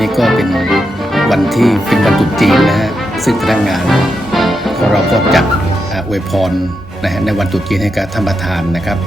นี้ก็เป็นวันที่เป็นวันตรุษจีนนะฮะซึ่งพนักงานของเราก็จัดอวยพรนะฮะในวันตรุษจีนให้กับท่านประธานนะครับ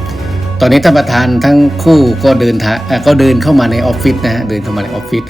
ตอนนี้ท่านประธานทั้งคู่ก็เดินทางอ่าก็เดินเข้ามาในออฟฟิศนะฮะเดินเข้ามาในออฟฟิศ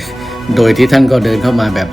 โดยที่ท่านก็เดินเข้ามาแบบ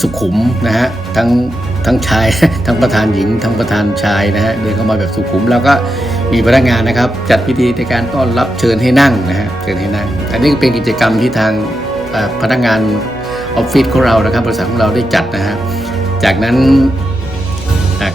สุขุมนะฮะทั้งทั้งชายทั้งประธานหญิงทั้งประธานชายนะฮะเดินเข้ามาแบบสุขุม แล้วก็มีพนักงานนะครับ จัดพิธีในการต้อนรับเชิญให้นั่งนะฮะเชิญให้นั่ง อันนี้เป็นกิจกรรมที่ทาง พนักงานออฟฟิศของเรานะครับบริษัทของเราได้จัดนะฮะจากนั้น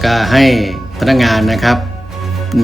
ก็ให้พนักงานนะครับ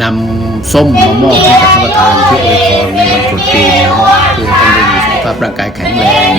นำส้มมามอบให้กับท่านประธานเพื่ออวยพรในวันตรุษจีนนะครับเพื่อท่านได้มีสุขภาพร่างกายแข็งแรง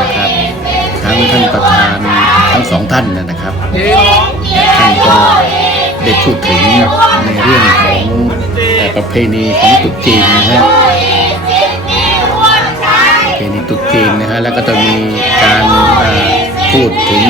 นะครับทั้งท่านประธานทั้งสองท่านนะครับท่านก็ได้พูดถึงในเรื่องของเอ่ประเพณีของตรุษจีนนะฮะ ก็จะมีการพูดถึง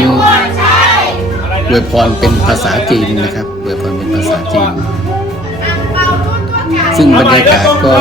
อวยพรเป็นภาษาจีนนะครับอวยพรเป็นภาษาจีน ซึ่งบรรยากาศก็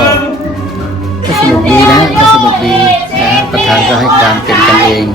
ก็สนุกดีนะก็สนุกดีนะประธานก็ให้การเป็นกันเอง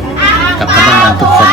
กับพนักงานทุกคน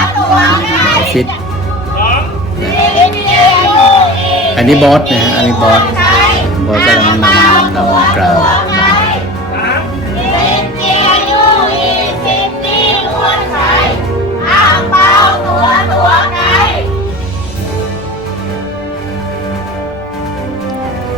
ในออฟฟิศอันนี้บอสนะฮะอันนี้บอสบอสกำลังนำนำกล่าว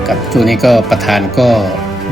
กับช่วงนี้ก็ประธานก็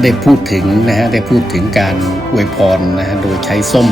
ได้พูดถึงนะฮะได้พูดถึงการอวยพรนะฮะโดยใช้ส้ม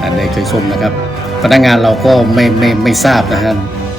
อ่าได้ใช้ส้มนะครับ พนักงานเราก็ไม่ไม่ไม่ทราบนะฮะ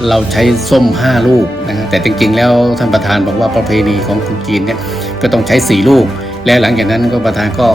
เราใช้ส้ม 5 ลูกนะฮะแต่จริงๆแล้วท่านประธานบอกว่าประเพณีของคนจีนเนี่ยก็ต้องใช้ 4 ลูก และหลังจากนั้นก็ประธานก็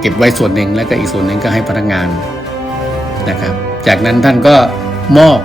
เก็บไว้ส่วนหนึ่งแล้วก็อีกส่วนหนึ่งก็ให้พนักงานนะครับ จากนั้นท่านก็มอบ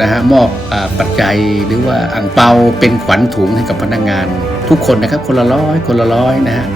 นะฮะมอบอปัจจัยหรือว่าอ่างเปาเป็นขวัญถุงให้กับพนักงาน ทุกคนนะครับคนละร้อยคนละร้อยนะฮะ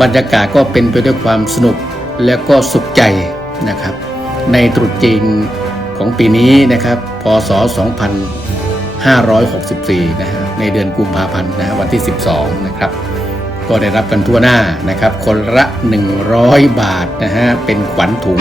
บรรยากาศก็เป็นไปด้วยความสนุกและก็สุขใจนะครับ ในตรุษจีนของปีนี้นะครับพศ 2564 นะฮะในเดือนกุมภาพันธ์นะฮะวันที่ 12 นะครับ ก็ได้รับกันทั่วหน้านะครับ คนละ 100 บาทนะฮะเป็นขวัญถุง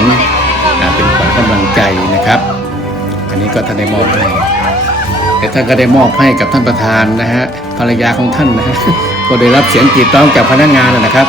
เป็นขวัญกำลังใจนะครับ อันนี้ก็ท่านได้มอบให้ แต่ท่านก็ได้มอบให้กับท่านประธานนะฮะภรรยาของท่านนะฮะก็ได้รับเสียงกรีดร้องจากพนักงานนะครับ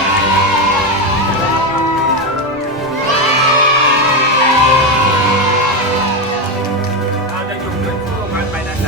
เราจะอยู่ด้วยคู่กันไปนาน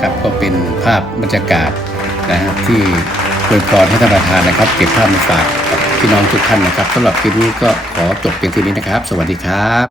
ครับก็เป็นภาพบรรยากาศนะครับที่อวยพรให้ท่านประธานนะครับเก็บภาพมาฝากพี่น้องทุกท่านนะครับสำหรับคลิปนี้ก็ขอจบเพียงเท่านี้นะครับ สวัสดีครับ